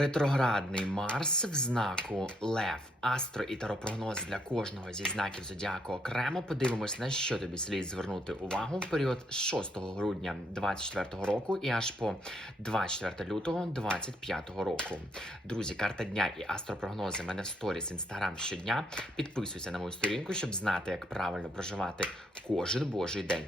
Ретроградний Марс в знаку Лев, астро і таропрогноз для кожного зі знаків зодіаку окремо. Подивимось, на що тобі слід звернути увагу в період з 6 грудня 2024 року і аж по 24 лютого 2025 року. Друзі, карта дня і астропрогнози мене в сторіс інстаграм щодня. Підписуйся на мою сторінку, щоб знати, як правильно проживати кожен божий день.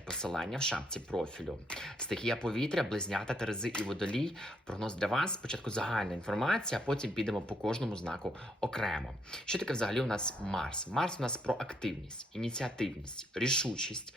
Посилання в шапці профілю. Стихія повітря, близнята, терези і водолій. Прогноз для вас. Спочатку загальна інформація, а потім підемо по кожному знаку окремо. Що таке взагалі у нас Марс? Марс у нас про активність, ініціативність, рішучість,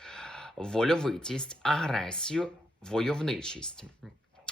вольовитість, агресію, войовничість.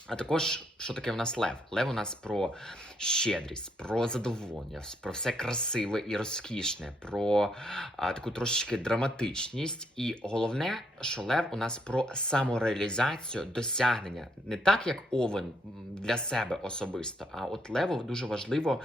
А також, що таке у нас лев? Лев у нас про щедрість, про задоволення, про все красиве і розкішне, про а, таку трошечки драматичність. І головне, що лев у нас про самореалізацію, досягнення. Не так, як овен для себе особисто, а от леву дуже важливо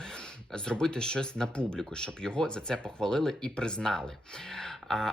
зробити щось на публіку, щоб його за це похвалили і признали.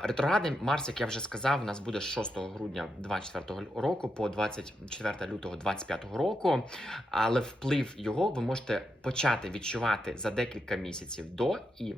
Ретроградний Марс, як я вже сказав, у нас буде з 6 грудня 24 року по 24 лютого 25 року. Але вплив його ви можете почати відчувати за декілька місяців до і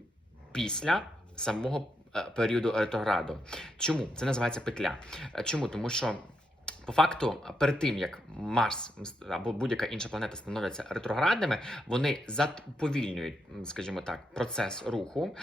після самого е, періоду ретрограду. Чому це називається петля? Е, Чому? Тому що. По факту, перед тим як Марс або будь-яка інша планета становляться ретроградними, вони заповільнюють, скажімо так, процес руху,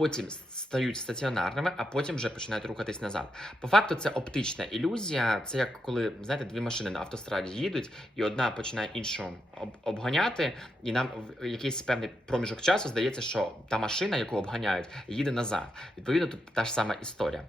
потім стають стаціонарними, а потім вже починають рухатись назад. По факту, це оптична ілюзія. Це як коли знаєте, дві машини на автостраді їдуть, і одна починає іншу об- обганяти, і нам в якийсь певний проміжок часу здається, що та машина, яку обганяють, їде назад. Відповідно, тут та ж сама історія.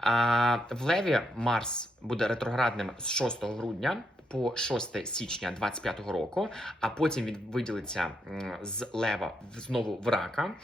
А в Леві Марс буде ретроградним з 6 грудня. По 6 січня 25-го року, а потім він виділиться з лева знову в рака.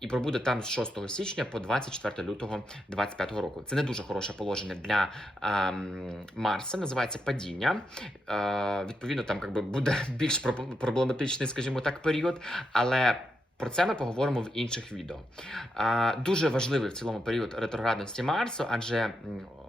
І пробуде там з 6 січня по 24 лютого 25 року. Це не дуже хороше положення для ем, Марса. Називається падіння. Е, відповідно, там якби буде більш про- проблематичний, скажімо так, період. Але про це ми поговоримо в інших відео. Дуже важливий в цілому період ретроградності Марсу, адже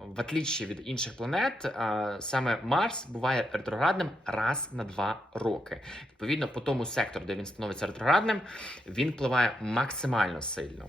в отличі від інших планет, саме Марс буває ретроградним раз на два роки. Відповідно, по тому сектору, де він становиться ретроградним, він впливає максимально сильно.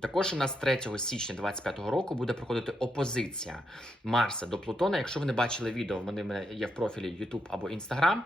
Також у нас 3 січня 25 року буде проходити опозиція Марса до Плутона. Якщо ви не бачили відео, вони в мене є в профілі YouTube або Instagram.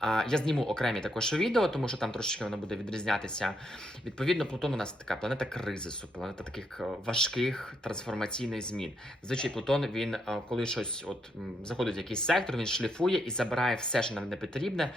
А, я зніму окремі також відео, тому що там трошечки воно буде відрізнятися. Відповідно, Плутон у нас така планета кризису, планета таких е, важких трансформаційних змін. Зазвичай Плутон він, е, коли щось от заходить в якийсь сектор, він шліфує і забирає все, що нам не потрібне,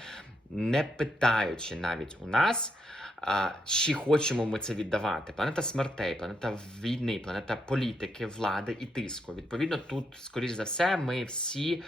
не питаючи навіть у нас. А, чи хочемо ми це віддавати? Планета смертей, планета війни, планета політики, влади і тиску. Відповідно, тут, скоріш за все, ми всі,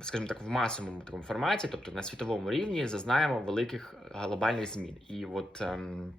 скажімо так, в масовому такому форматі, тобто на світовому рівні, зазнаємо великих глобальних змін. І от ем,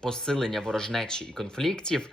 посилення ворожнечі і конфліктів.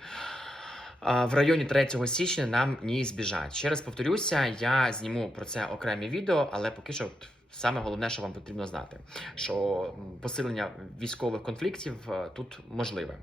В районі 3 січня нам не збіжать. Ще раз повторюся, я зніму про це окремі відео, але поки що саме головне, що вам потрібно знати, що посилення військових конфліктів е, тут можливе.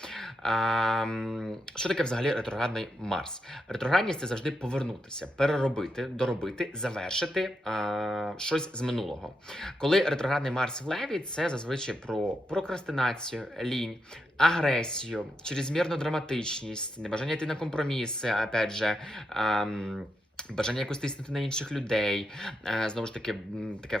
Що таке взагалі ретроградний Марс? Ретроградність це завжди повернутися, переробити, доробити, завершити а, щось з минулого. Коли ретроградний Марс в Леві, це зазвичай про прокрастинацію, лінь, агресію, чрезмірну драматичність, небажання йти на компроміси, опять же. ам, Бажання якось тиснути на інших людей, Е, знову ж таки, таке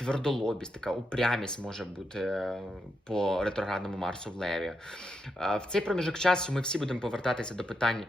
твердолобість, така упрямість може бути е, по ретроградному Марсу в Леві. Е, В цей проміжок часу ми всі будемо повертатися до питань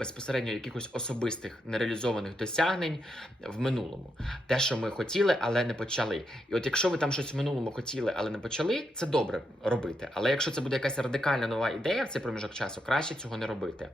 безпосередньо якихось особистих нереалізованих досягнень в минулому. Те, що ми хотіли, але не почали. І от якщо ви там щось в минулому хотіли, але не почали, це добре робити. Але якщо це буде якась радикальна нова ідея в цей проміжок часу, краще цього не робити.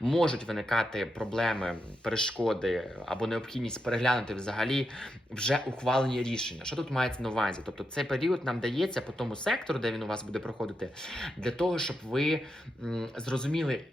Можуть виникати проблеми, перешкоди або необхідність переглянути взагалі вже ухвалені рішення. Що тут мається на увазі? Тобто цей період нам дається по тому сектору, де він у вас буде проходити, для того, щоб ви м, зрозуміли.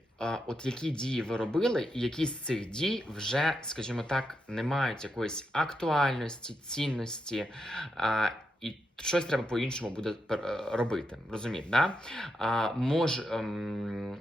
От які дії ви робили, і які з цих дій вже, скажімо так, не мають якоїсь актуальності, цінності, а, і щось треба по-іншому буде е, робити. Розумієте, да? А, мож, ем,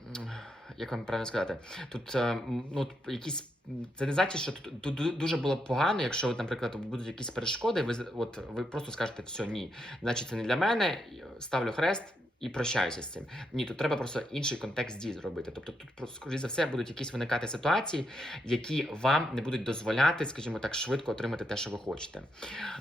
як вам правильно сказати, тут е, ну, якісь. Це не значить, що тут, дуже було погано, якщо, наприклад, будуть якісь перешкоди, ви, от, ви просто скажете, все, ні, значить, це не для мене, е, ставлю хрест і прощаюся з цим. Ні, тут треба просто інший контекст дій зробити. Тобто тут, скоріше за все, будуть якісь виникати ситуації, які вам не будуть дозволяти, скажімо так, швидко отримати те, що ви хочете.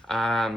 А,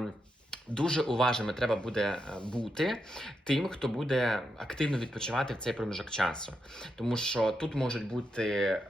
Дуже уважними треба буде е, бути тим, хто буде активно відпочивати в цей проміжок часу. Тому що тут можуть бути е,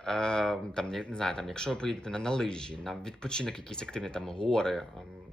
там, не знаю, там, якщо ви поїдете на, на лижі, на відпочинок, якісь активні там гори. ем,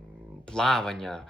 Плавання,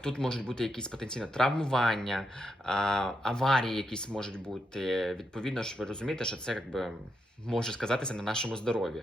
тут можуть бути якісь потенційно травмування, аварії якісь можуть бути. Відповідно ж, ви розумієте, що це якби може сказатися на нашому здоров'ї.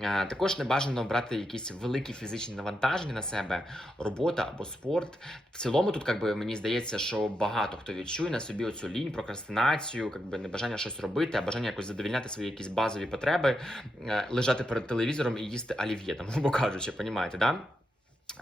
Також не бажано брати якісь великі фізичні навантаження на себе, робота або спорт. В цілому, тут якби мені здається, що багато хто відчує на собі оцю лінь, прокрастинацію, якби небажання щось робити, а бажання якось задовільняти свої якісь базові потреби, е, лежати перед телевізором і їсти олів'є, там, грубо кажучи, понімаєте, да?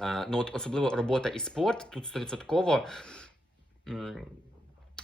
Е, Ну, от особливо робота і спорт тут 100% м,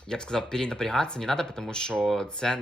я б сказав, перенапрягатися не треба, тому що це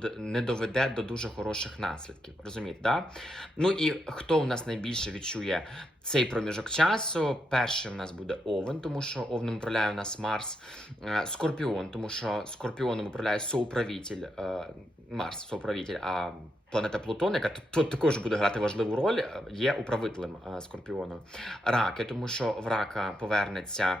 не доведе, до дуже хороших наслідків. Розумієте, да? Ну і хто у нас найбільше відчує цей проміжок часу? Перший у нас буде Овен, тому що Овном управляє у нас Марс, Е, Скорпіон, тому що Скорпіоном управляє соуправитель е, Марс, соуправитель, а планета Плутон, яка тут, також буде грати важливу роль, е, є управителем е, Скорпіону. Раки, тому що в рака повернеться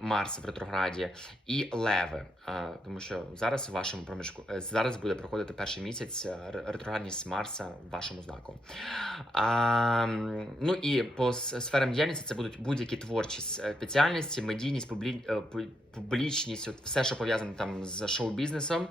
Марс в ретрограді, і Леви, е, тому що зараз в вашому проміжку зараз буде проходити перший місяць ретроградність Марса в вашому знаку. А, ну і по сферам діяльності це будуть будь-які творчі е, спеціальності, медійність, публі... публічність, от все, що пов'язане там з шоу-бізнесом,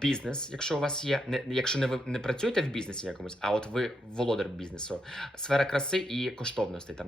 бізнес, якщо у вас є, не якщо не ви не працюєте в бізнесі якомусь, а от ви володар бізнесу, сфера краси і коштовності, там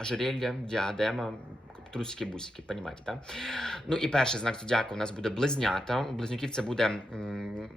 ожерелья, діадема. Трусики бусики, понімаєте, так? Ну і перший знак зодіаку у нас буде близнята. У близнюків це буде м,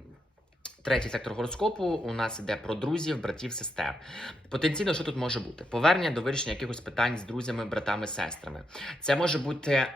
третій сектор гороскопу. У нас іде про друзів, братів, сестер. Потенційно, що тут може бути? Повернення до вирішення якихось питань з друзями, братами, сестрами. Це може бути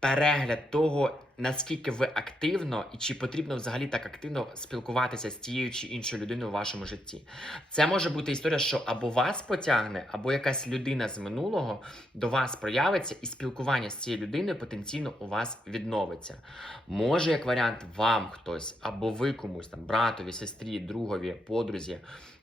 перегляд того, наскільки ви активно і чи потрібно взагалі так активно спілкуватися з тією чи іншою людиною у вашому житті. Це може бути історія, що або вас потягне, або якась людина з минулого до вас проявиться, і спілкування з цією людиною потенційно у вас відновиться. Може, як варіант, вам хтось або ви комусь там, братові, сестрі, другові, подрузі,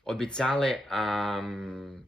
обіцяли. ем,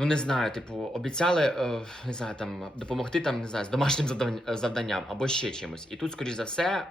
Ну, не знаю, типу, обіцяли, е, не знаю, там допомогти там, не знаю, з домашнім завдань- завданням або ще чимось. І тут, скоріш за все,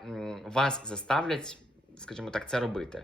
вас заставлять, скажімо так, це робити.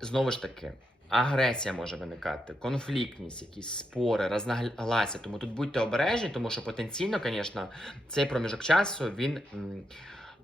Знову ж таки, агресія може виникати, конфліктність, якісь спори, рознаглася. Тому тут будьте обережні, тому що потенційно, звісно, цей проміжок часу він.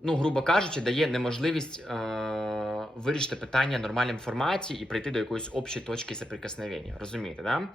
Ну, грубо кажучи, дає неможливість е- вирішити питання в нормальному форматі і прийти до якоїсь общої точки соприкосновення. Розумієте, да?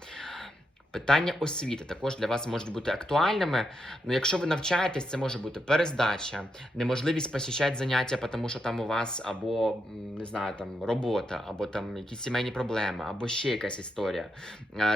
Питання освіти також для вас можуть бути актуальними. Ну, якщо ви навчаєтесь, це може бути перездача, неможливість посіщати заняття, тому що там у вас або не знаю, там робота, або там якісь сімейні проблеми, або ще якась історія.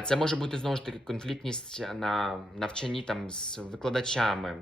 Це може бути знову ж таки конфліктність на навчанні там з викладачами.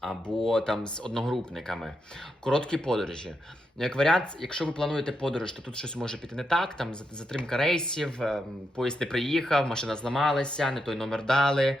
Або там з одногрупниками, короткі подорожі. Ну, як варіант, якщо ви плануєте подорож, то тут щось може піти не так. Там затримка рейсів, ем, поїзд не приїхав, машина зламалася, не той номер дали.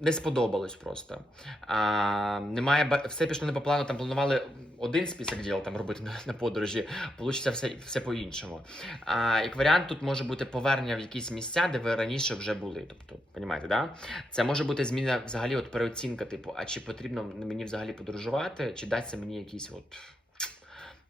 Не сподобалось просто. А, немає все пішло не по плану. Там планували один список діл там робити на, подорожі, получиться все, все по-іншому. А, як варіант, тут може бути повернення в якісь місця, де ви раніше вже були. Тобто, понімаєте, да? Це може бути зміна взагалі, от переоцінка, типу, а чи потрібно мені взагалі подорожувати, чи дасться мені якісь от.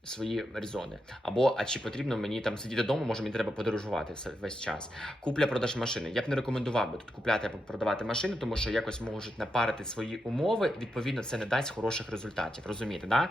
Свої резони. Або а чи потрібно мені там сидіти вдома, може мені треба подорожувати весь час. Купля-продаж машини. Я б не рекомендував би тут купляти або продавати машину, тому що якось можуть напарити свої умови. Відповідно, це не дасть хороших результатів. Розумієте, да?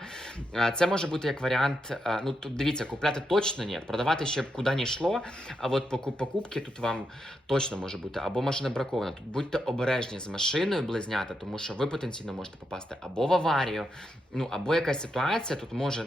Це може бути як варіант. Ну тут дивіться, купляти точно ні, продавати ще б куди не йшло. А от поку- покупки тут вам точно може бути або машина бракована. Тут будьте обережні з машиною близнята, тому що ви потенційно можете попасти або в аварію, ну або якась ситуація тут може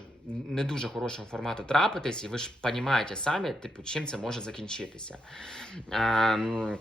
не дуже хорошого формату трапитись, і ви ж розумієте самі, типу, чим це може закінчитися. Ем,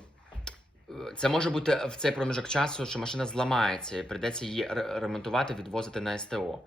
Це може бути в цей проміжок часу, що машина зламається, і прийдеться її ремонтувати, відвозити на СТО.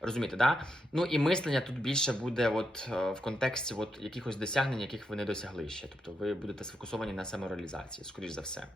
Розумієте, да? Ну і мислення тут більше буде от, е, в контексті от, якихось досягнень, яких ви не досягли ще. Тобто ви будете сфокусовані на самореалізації, скоріш за все.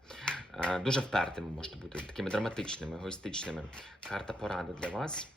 Е, Дуже впертими можете бути, такими драматичними, егоїстичними. Карта поради для вас.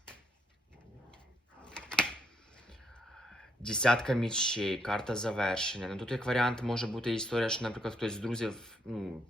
Десятка мічей, карта завершення. Ну тут як варіант може бути історія, що, наприклад, хтось з друзів ну,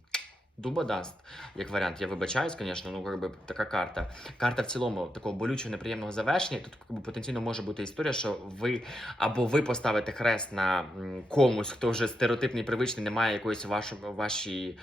дуба дасть. Як варіант, я вибачаюсь, звісно, ну якби така карта. Карта в цілому такого болючого неприємного завершення. Тут якби, потенційно може бути історія, що ви або ви поставите хрест на комусь, хто вже стереотипний, привичний, не має якоїсь вашої вашій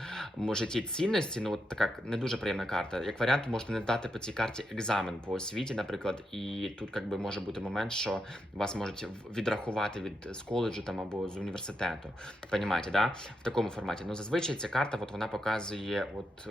житті цінності. Ну от така не дуже приємна карта. Як варіант, можете не дати по цій карті екзамен по освіті, наприклад, і тут якби може бути момент, що вас можуть відрахувати від з коледжу там або з університету. Понімаєте, да? В такому форматі. Ну зазвичай ця карта, от вона показує от е,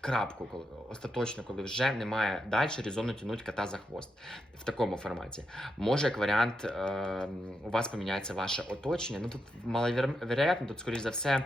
крапку, коли остаточно, коли вже немає далі резону тянуть кота за хвост. В такому форматі. Може, як варіант, е, у вас поміняється ваше оточення. Ну тут маловероятно, тут, скоріш за все,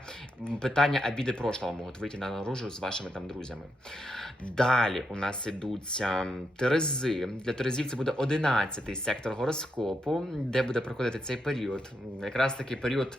питання обіди прошлого можуть вийти на наружу з вашими там друзями. Далі у нас ідуться Терези. Для Терезів це буде 11-й сектор гороскопу, де буде проходити цей період. Якраз такий період,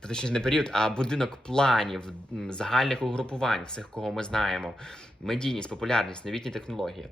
точніше, не період, а будинок планів, загальних угрупувань, всіх, кого ми знаємо. Медійність, популярність, новітні технології.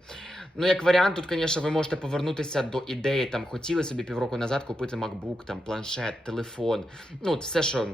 Ну, як варіант, тут, звісно, ви можете повернутися до ідеї, там хотіли собі півроку назад купити MacBook, там планшет, телефон. Ну, все, що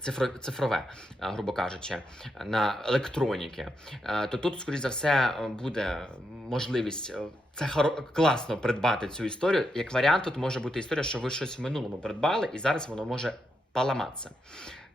цифро, цифрове, грубо кажучи, на електроніки. Е, То тут, скоріш за все, е, буде можливість. е, Це класно придбати цю історію. Як варіант, тут може бути історія, що ви щось в минулому придбали, і зараз воно може поламатися.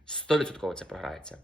100% це програється.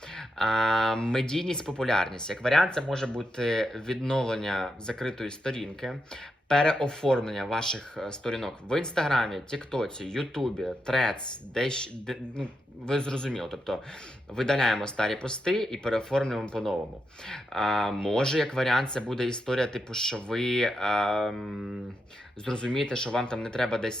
А, медійність, популярність. Як варіант, це може бути відновлення закритої сторінки, переоформлення ваших е, сторінок в інстаграмі, Тіктоці, Ютубі, Трец, десь де, ну, ви зрозуміли. Тобто видаляємо старі пости і переоформлюємо по-новому. А, може, як варіант, це буде історія, типу, що ви. ем, Зрозумієте, що вам там не треба десь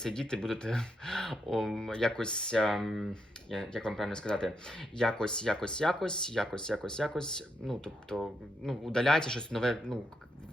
сидіти, будете ом, якось, ем, я- як вам правильно сказати, якось, якось, якось, якось, якось, якось. Ну, тобто, ну, удаляйте щось нове, ну,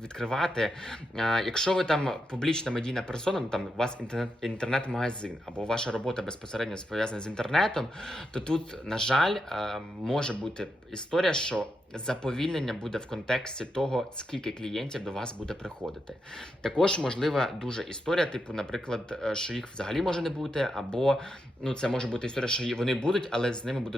відкривати. А, якщо ви там публічна медійна персона, ну, там у вас інтернет, інтернет-магазин або ваша робота безпосередньо пов'язана з інтернетом, то тут, на жаль, може бути історія, що заповільнення буде в контексті того, скільки клієнтів до вас буде приходити. Також можлива дуже історія, типу, наприклад, е, що їх взагалі може не бути, або ну це може бути історія, що вони будуть, але з ними буде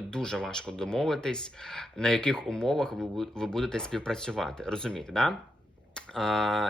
дуже важко домовитись, на яких умовах ви, будете співпрацювати. Розумієте, да?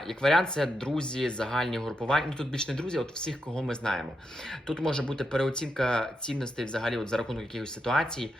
Як варіант, це друзі, загальні групування. Ну тут більш не друзі, от всіх, кого ми знаємо. Тут може бути переоцінка цінностей взагалі, от за рахунок якихось ситуацій.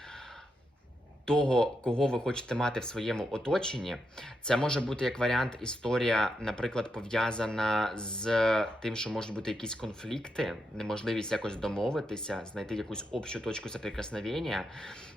Того, кого ви хочете мати в своєму оточенні, це може бути як варіант історія, наприклад, пов'язана з тим, що можуть бути якісь конфлікти, неможливість якось домовитися, знайти якусь общу точку соприкосновення.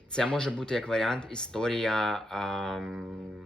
Це може бути як варіант історія. Ам...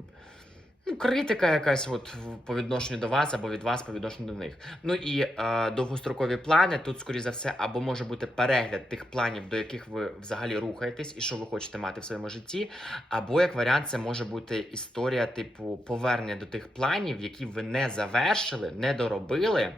Ну, критика якась от по відношенню до вас або від вас по відношенню до них. Ну і е, довгострокові плани тут, скоріш за все, або може бути перегляд тих планів, до яких ви взагалі рухаєтесь, і що ви хочете мати в своєму житті. Або як варіант, це може бути історія, типу, повернення до тих планів, які ви не завершили, не доробили.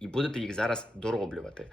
І будете їх зараз дороблювати.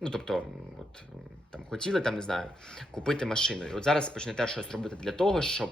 Ну тобто, от там хотіли там, не знаю, купити машину. І от зараз почнете щось робити для того, щоб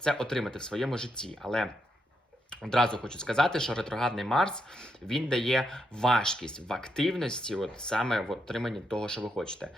це отримати в своєму житті. Але одразу хочу сказати, що ретроградний Марс він дає важкість в активності, от саме в отриманні того, що ви хочете.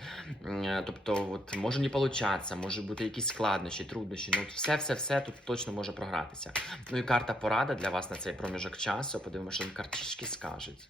Е, Тобто, от може не получатися, може бути якісь складнощі, труднощі. Ну, все, все, все тут точно може програтися. Ну і карта порада для вас на цей проміжок часу. Подивимося, що картішки скажуть.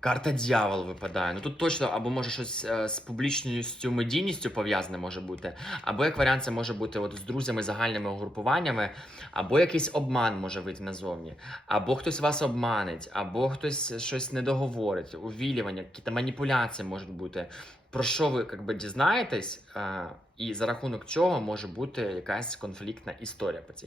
Карта дьявол випадає. Ну тут точно або може щось е, з публічністю, медійністю пов'язане може бути, або як варіант, це може бути от з друзями, загальними угрупуваннями, або якийсь обман може вийти назовні, або хтось вас обманить, або хтось щось не договорить, увілювання, якісь маніпуляції можуть бути. Про що ви як би, дізнаєтесь, е, і за рахунок чого може бути якась конфліктна історія по цій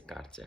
карті.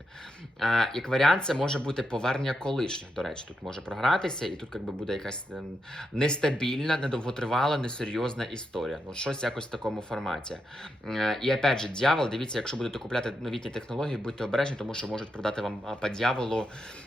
Е, Як варіант, це може бути повернення колишніх. До речі, тут може програтися, і тут якби буде якась ем, нестабільна, недовготривала, несерйозна історія. Ну, щось якось в такому форматі. Е, І опять же, дьявол, дивіться, якщо будете купляти новітні технології, будьте обережні, тому що можуть продати вам а, по дьяволу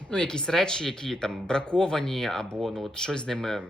ну, якісь речі, які там браковані, або ну, от щось з ними.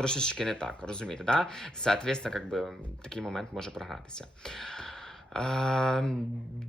Трошечки не так, розумієте, да? Соответственно, как би, такий момент може програтися.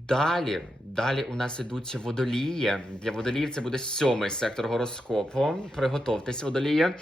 Далі, далі у нас ідуть водолії. Для водоліїв це буде сьомий сектор гороскопу. Приготовтесь, водолії.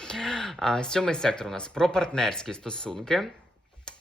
Сьомий сектор у нас про партнерські стосунки.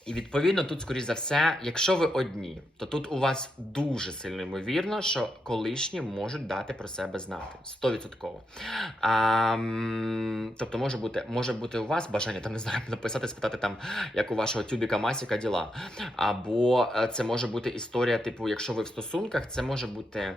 І відповідно тут, скоріш за все, якщо ви одні, то тут у вас дуже сильно ймовірно, що колишні можуть дати про себе знати. 100%. Тобто може бути, може бути у вас бажання там не знаю, написати, спитати там, як у вашого тюбіка Масіка діла. Або е, це може бути історія, типу, якщо ви в стосунках, це може бути,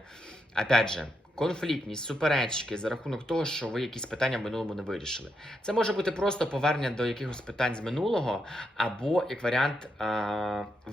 опять же. Конфліктність, суперечки за рахунок того, що ви якісь питання в минулому не вирішили. Це може бути просто повернення до якихось питань з минулого, або як варіант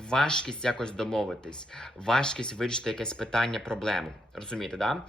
важкість якось домовитись, важкість вирішити якесь питання, проблему. Розумієте, да?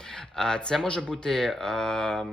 Це може бути, а,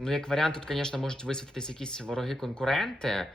ну як варіант, тут, звісно, можуть висвітитись якісь вороги-конкуренти м,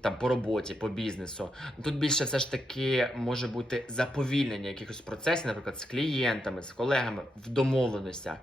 там по роботі, по бізнесу. Тут більше все ж таки може бути заповільнення якихось процесів, наприклад, з клієнтами, з колегами в домовленостях.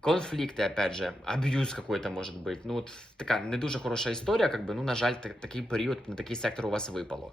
Конфлікти, опять же, аб'юз какой-то може бути. Ну, от така не дуже хороша історія, как би, ну, на жаль, так- такий період, на такий сектор у вас випало.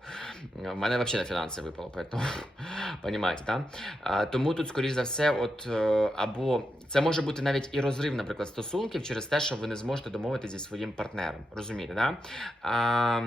У мене взагалі на фінанси випало, понимаете, да? А, тому тут, скоріш за все, от, е, або це може бути навіть і розрив, наприклад, стосунків через те, що ви не зможете домовитися зі своїм партнером. Розумієте, да? А,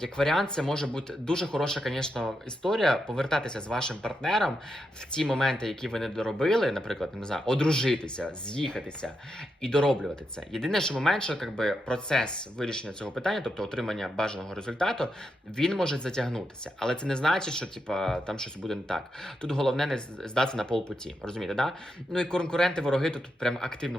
як варіант, це може бути дуже хороша, звісно, історія повертатися з вашим партнером в ті моменти, які ви не доробили, наприклад, не знаю, одружитися, з'їхатися і дороблювати це. Єдине, що момент, що якби процес вирішення цього питання, тобто отримання бажаного результату, він може затягнутися, але це не значить, що типа там щось буде не так. Тут головне не здатися на полпуті. Розумієте, да? Ну і конкуренти, вороги тут прям активно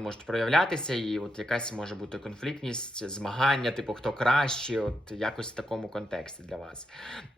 можуть проявлятися, і от якась може бути конфліктність, змагання, типу хто краще, от якось в такому контексті для вас.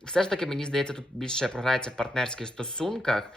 Все ж таки, мені здається, тут більше програється в партнерських стосунках,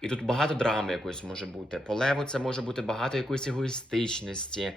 і тут багато драми якоїсь може бути. По леву це може бути багато якоїсь егоїстичності,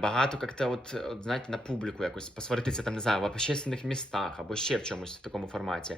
багато як-то, от, от знаєте, на публіку якось посваритися там, не знаю, в общественних містах або ще в чомусь в такому форматі.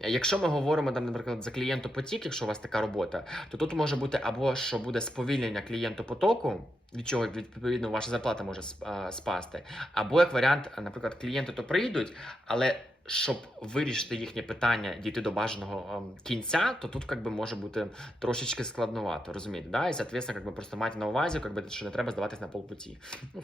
Якщо ми говоримо там, наприклад, за клієнтопотік, якщо у вас така робота, то тут може бути або що буде сповільнення клієнтопотоку, від чого відповідно ваша зарплата може спасти, або як варіант, наприклад, клієнти то прийдуть, але щоб вирішити їхнє питання, дійти до бажаного ем, кінця, то тут как би, може бути трошечки складновато, розумієте? Да? І, соответственно, как би, просто майте на увазі, как би, що не треба здаватись на полпуті. Ну,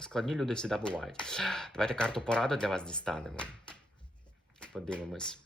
складні люди завжди бувають. Давайте карту пораду для вас дістанемо. Подивимось.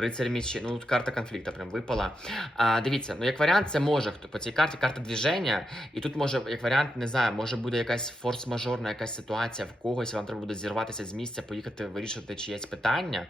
Рицарь мечі. Ну, тут карта конфлікту прям випала. А, дивіться, ну як варіант, це може хто по цій карті карта движення, і тут може, як варіант, не знаю, може буде якась форс-мажорна якась ситуація в когось, вам треба буде зірватися з місця, поїхати вирішити чиєсь питання.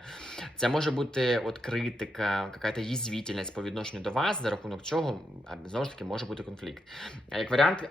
Це може бути от критика, якась їзвітельність по відношенню до вас, за рахунок чого знову ж таки може бути конфлікт. А як варіант,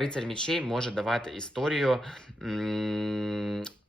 рицарь мечей може давати історію.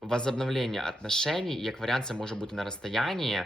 Возобновлення отношений, як варіант, це може бути на розстоянні,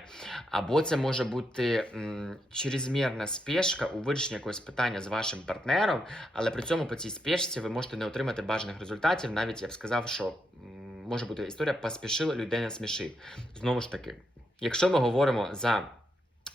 або це може бути м, чрезмірна спешка у вирішенні якогось питання з вашим партнером, але при цьому по цій спешці ви можете не отримати бажаних результатів. Навіть я б сказав, що м, може бути історія поспішила, людей не смішив. Знову ж таки, якщо ми говоримо за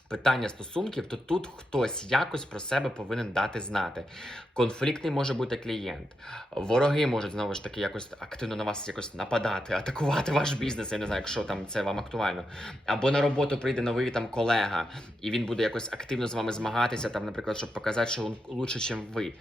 питання стосунків, то тут хтось якось про себе повинен дати знати. Конфліктний може бути клієнт, вороги можуть знову ж таки якось активно на вас якось нападати, атакувати ваш бізнес. Я не знаю, якщо там це вам актуально. Або на роботу прийде новий там колега, і він буде якось активно з вами змагатися, там, наприклад, щоб показати, що він лучше, ніж ви.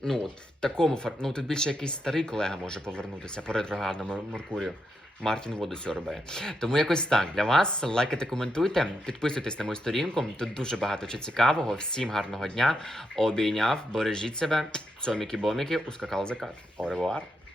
Ну, от в такому ну тут більше якийсь старий колега може повернутися по ретроградному Меркурію. Мартін воду сьорбає. Тому якось так для вас. Лайкайте, коментуйте, підписуйтесь на мою сторінку. Тут дуже багато чого цікавого. Всім гарного дня. Обійняв, бережіть себе. Цьоміки-боміки, ускакал закат. Revoir.